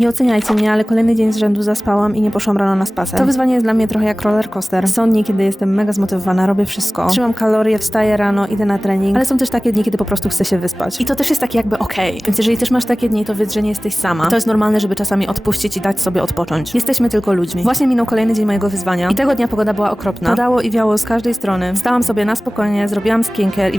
Nie oceniajcie mnie, ale kolejny dzień z rzędu zaspałam i nie poszłam rano na spacer. To wyzwanie jest dla mnie trochę jak roller coaster. Są dni, kiedy jestem mega zmotywowana, robię wszystko. Trzymam kalorie, wstaję rano, idę na trening, ale są też takie dni, kiedy po prostu chcę się wyspać. I to też jest takie jakby okej. Więc jeżeli też masz takie dni, to wiedz, że nie jesteś sama. To jest normalne, żeby czasami odpuścić i dać sobie odpocząć. Jesteśmy tylko ludźmi. Właśnie minął kolejny dzień mojego wyzwania i tego dnia pogoda była okropna. Padało i wiało z każdej strony. Wstałam sobie na spokojnie, zrobiłam skincare i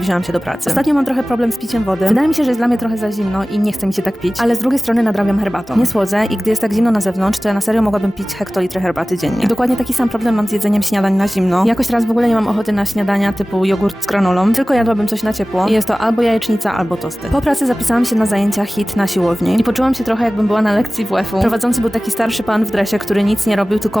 wzięłam się do pracy. Ostatnio mam trochę problem z piciem wody. Wydaje mi się, że jest dla mnie trochę za zimno i nie chce mi się tak pić, ale z drugiej strony nadrabiam herbatą. Nie słodzę i gdy jest tak zimno na zewnątrz, to ja na serio mogłabym pić hektolitry herbaty dziennie. I dokładnie taki sam problem mam z jedzeniem śniadań na zimno. Jakoś raz w ogóle nie mam ochoty na śniadania typu jogurt z granolą, tylko jadłabym coś na ciepło. I jest to albo jajecznica, albo tosty. Po pracy zapisałam się na zajęcia HIT na siłowni i poczułam się trochę jakbym była na lekcji WF-u. Prowadzący był taki starszy pan w dresie, który nic nie robił, tylko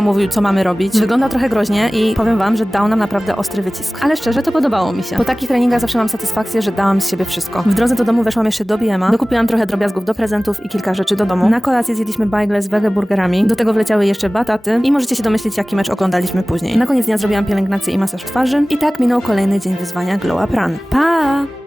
mówił, co mamy robić. Wyglądał trochę groźnie i powiem wam, że dał nam naprawdę ostry wycisk. Ale szczerze, to podobało mi się. Po takich treningach zawsze mam satysfakcję, że dałam z siebie wszystko. W drodze do domu weszłam jeszcze do BM'a, dokupiłam trochę drobiazgów do prezentów i kilka rzeczy do domu. Na kolację zjedliśmy bajgle z wege burgerami, do tego wleciały jeszcze bataty i możecie się domyślić, jaki mecz oglądaliśmy później. Na koniec dnia zrobiłam pielęgnację i masaż twarzy i tak minął kolejny dzień wyzwania Glow Up Run. Pa!